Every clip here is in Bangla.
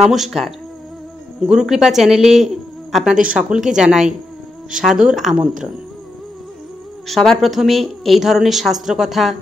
নমস্কার। গুরুকৃপা চ্যানেলে আপনাদের সকলকে জানাই সাদর আমন্ত্রণ। সবার প্রথমে এই ধরনের শাস্ত্রকথা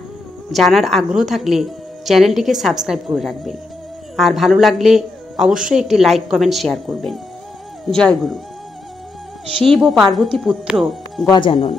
জানার আগ্রহ থাকলে চ্যানেলটিকে সাবস্ক্রাইব করে রাখবেন। আর ভালো লাগলে অবশ্যই একটি লাইক, কমেন্ট, শেয়ার করবেন। জয় গুরু। শিব ও পার্বতী পুত্র গজানন।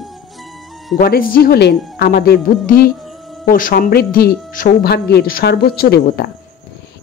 গণেশজি হলেন আমাদের বুদ্ধি ও সমৃদ্ধি সৌভাগ্যের সর্বোচ্চ দেবতা।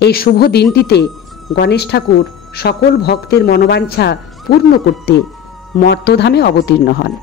এই শুভ দিনটিতে গণেশ ঠাকুর সকল ভক্তের মনোবাঞ্ছা পূর্ণ করতে মর্তধামে অবতীর্ণ হন।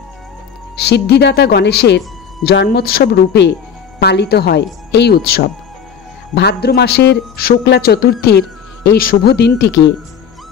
সিদ্ধিদাতা গণেশের জন্মোৎসব রূপে পালিত হয় এই উৎসব। ভাদ্র মাসের শুক্লা চতুর্থীর এই শুভ দিনটিকে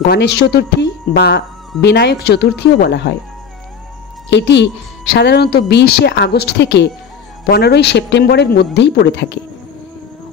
গণেশ চতুর্থী বা বিনায়ক চতুর্থীও বলা হয়। এটি সাধারণত বিশে আগস্ট থেকে পনেরোই সেপ্টেম্বরের মধ্যেই পড়ে থাকে।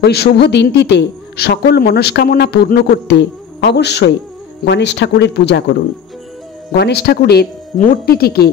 ওই শুভ দিনটিতে সকল মনস্কামনা পূর্ণ করতে অবশ্যই গণেশ ঠাকুরের পূজা করুন। গণেশ ঠাকুরের মূর্তিটিকে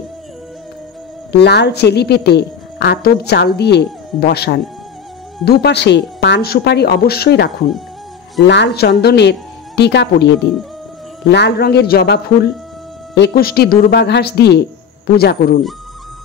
লাল চেলি পেতে আতপ চাল দিয়ে বসান। দুপাশে পান সুপারি অবশ্যই রাখুন। লাল চন্দনের টিকা পরিয়ে দিন। লাল রঙের জবা ফুল, একুশটি দুর্বাঘাস দিয়ে পূজা করুন।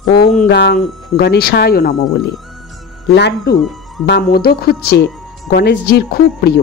ওং গাং গণেশায় নম বলে। লাড্ডু বা মোদক হচ্ছে গণেশজির খুব প্রিয়।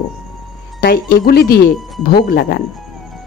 তাই এগুলি দিয়ে ভোগ লাগান।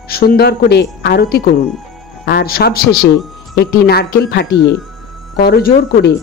সুন্দর করে আরতি করুন। আর সবশেষে একটি নারকেল ফাটিয়ে করজোর করে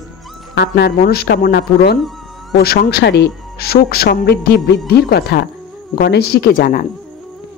আপনার মনস্কামনা পূরণ ও সংসারে সুখ সমৃদ্ধি বৃদ্ধির কথা গণেশজিকে জানান।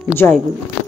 জয় গুরু।